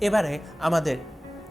এবারে আমাদের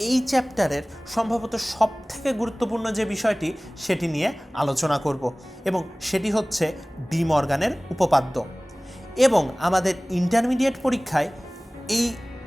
এই চ্যাপ্টারের সম্ভবত সব থেকে গুরুত্বপূর্ণ যে বিষয়টি, সেটি নিয়ে আলোচনা করব এবং সেটি হচ্ছে ডি মর্গানের উপপাদ্য এবং আমাদের ইন্টারমিডিয়েট পরীক্ষায় এই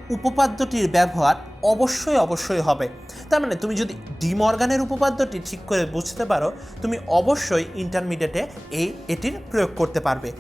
উপপাদ্যটির ব্যবহার অবশ্যই অবশ্যই হবে। তার মানে তুমি যদি ডি মর্গানের উপপাদ্যটি ঠিক করে বুঝতে পারো, তুমি অবশ্যই ইন্টারমিডিয়েটে এই এটির প্রয়োগ করতে পারবে।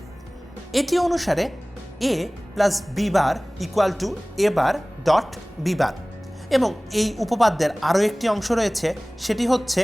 এটি অনুসারে A plus B bar equal to A bar dot B bar এবং এই উপপাদ্যের আরও একটি অংশ রয়েছে, সেটি হচ্ছে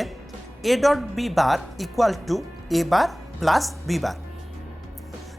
A dot B bar equal to A bar plus B bar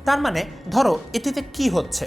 তার মানে ধরো এটিতে কি হচ্ছে?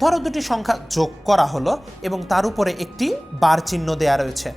ধরো দুটি সংখ্যা যোগ করা হলো এবং তার উপরে একটি বার চিহ্ন দেয়া রয়েছে।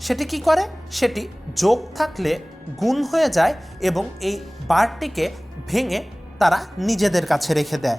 সেটি কি করে? সেটি যোগ থাকলে গুণ হয়ে যায় এবং এই বারটিকে ভেঙে তারা নিজেদের কাছে রেখে দেয়।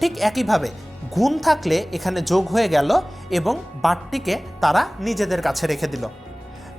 ঠিক একইভাবে গুণ থাকলে এখানে যোগ হয়ে গেল এবং বাটটিকে তারা নিজেদের কাছে রেখে দিল।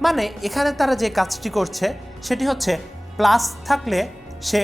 মানে এখানে তারা যে কাজটি করছে সেটি হচ্ছে প্লাস থাকলে সে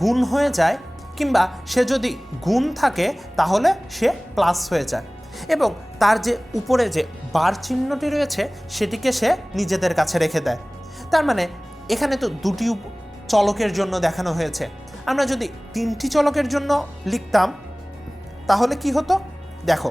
গুণ হয়ে যায় কিংবা সে যদি গুণ থাকে তাহলে সে প্লাস হয়ে যায় এবং তার যে উপরে যে বার চিহ্নটি রয়েছে সেটিকে সে নিজেদের কাছে রেখে দেয়। তার মানে এখানে তো দুটি চলকের জন্য দেখানো হয়েছে। আমরা যদি তিনটি চলকের জন্য লিখতাম, তাহলে কি হতো? দেখো,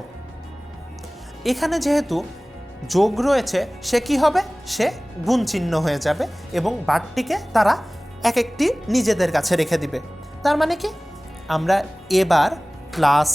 এখানে যেহেতু যোগ রয়েছে, সে কি হবে? সে গুণ চিহ্ন হয়ে যাবে এবং বারটিকে তারা এক একটি নিজেদের কাছে রেখে দিবে। তার মানে কি? আমরা এবার প্লাস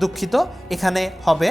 দুঃখিত, এখানে হবে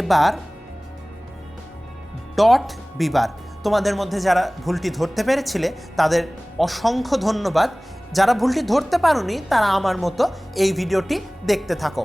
এবার ডট বিবার তোমাদের মধ্যে যারা ভুলটি ধরতে পেরেছিলে, তাদের অসংখ্য ধন্যবাদ। যারা ভুলটি ধরতে পারোনি, তারা আমার মতো এই ভিডিওটি দেখতে থাকো।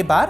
এবার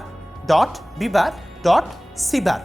ডট বিবার ডট সিবার।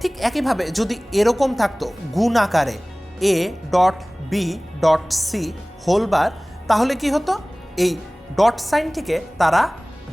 ঠিক একইভাবে যদি এরকম থাকতো গুণ আকারে A dot B dot C whole bar তাহলে কি হতো? এই ডট সাইনটিকে তারা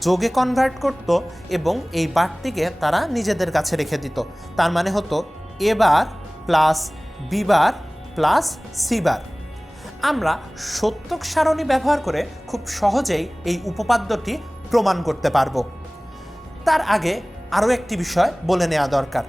যোগে কনভার্ট করত এবং এই বারটিকে তারা নিজেদের কাছে রেখে দিত। তার মানে হতো এবার প্লাস বিবার প্লাস সিবার আমরা সত্যক সারণী ব্যবহার করে খুব সহজেই এই উপপাদ্যটি প্রমাণ করতে পারব। তার আগে আরও একটি বিষয় বলে নেওয়া দরকার।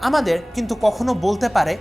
আমাদের কিন্তু কখনো বলতে পারে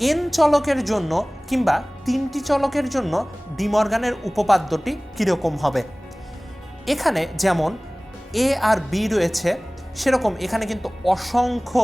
এন চলকের জন্য কিংবা তিনটি চলকের জন্য ডিমর্গানের উপপাদ্যটি কীরকম হবে। এখানে যেমন এ আর বি রয়েছে, সেরকম এখানে কিন্তু অসংখ্য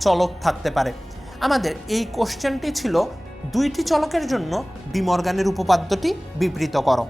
চলক থাকতে পারে। আমাদের এই কোশ্চেনটি ছিল দুইটি চলকের জন্য ডিমর্গানের উপপাদ্যটি বিবৃত করো।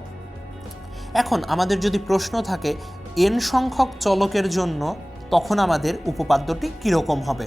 এখন আমাদের যদি প্রশ্ন থাকে এন সংখ্যক চলকের জন্য, তখন আমাদের উপপাদ্যটি কীরকম হবে?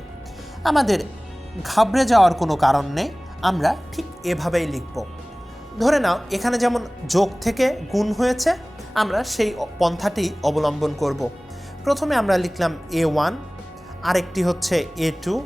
আমাদের ঘাবড়ে যাওয়ার কোনো কারণ নেই, আমরা ঠিক এভাবেই লিখব। ধরে নাও, এখানে যেমন যোগ থেকে গুণ হয়েছে, আমরা সেই পন্থাটি অবলম্বন করব। প্রথমে আমরা লিখলাম এ ওয়ান আরেকটি হচ্ছে এ টু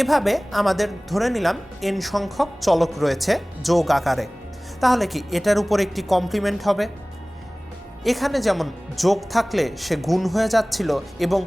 এভাবে আমাদের ধরে নিলাম এন সংখ্যক চলক রয়েছে যোগ আকারে। তাহলে কি এটার উপর একটি কমপ্লিমেন্ট হবে? এখানে যেমন যোগ থাকলে সে গুণ হয়ে যাচ্ছিল এবং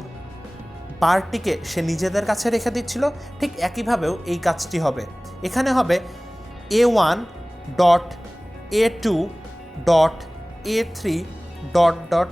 বারটিকে সে নিজেদের কাছে রেখে দিচ্ছিল, ঠিক একইভাবেও এই কাজটি হবে। এখানে হবে A one dot A two dot A three dot dot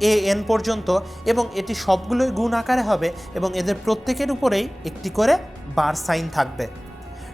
A, N পর্যন্ত এবং এটি সবগুলোই গুণ আকারে হবে এবং এদের প্রত্যেকের উপরেই একটি করে বার সাইন থাকবে।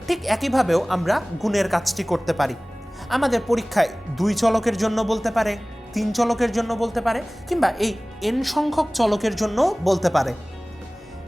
ঠিক একইভাবেও আমরা গুণের কাজটি করতে পারি। আমাদের পরীক্ষায় দুই চলকের জন্য বলতে পারে, তিন চলকের জন্য বলতে পারে কিংবা এই এন সংখ্যক চলকের জন্য বলতে পারে।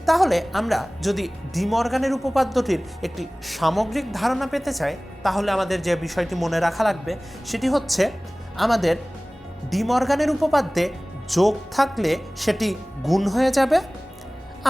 তাহলে আমরা যদি ডিমর্গানের উপপাদ্যটির একটি সামগ্রিক ধারণা পেতে চাই, তাহলে আমাদের যে বিষয়টি মনে রাখা লাগবে, সেটি হচ্ছে আমাদের ডিমর্গানের উপপাদ্যে যোগ থাকলে সেটি গুণ হয়ে যাবে,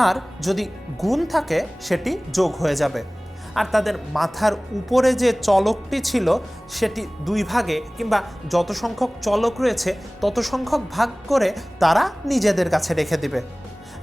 আর যদি গুণ থাকে, সেটি যোগ হয়ে যাবে। আর তাদের মাথার উপরে যে চলকটি ছিল, সেটি দুই ভাগে কিংবা যত সংখ্যক চলক রয়েছে, তত সংখ্যক ভাগ করে তারা নিজেদের কাছে রেখে দেবে।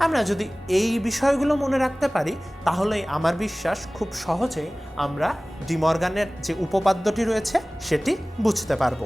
আমরা যদি এই বিষয়গুলো মনে রাখতে পারি, তাহলেই আমার বিশ্বাস খুব সহজেই আমরা ডিমর্গানের যে উপপাদ্যটি রয়েছে, সেটি বুঝতে পারব।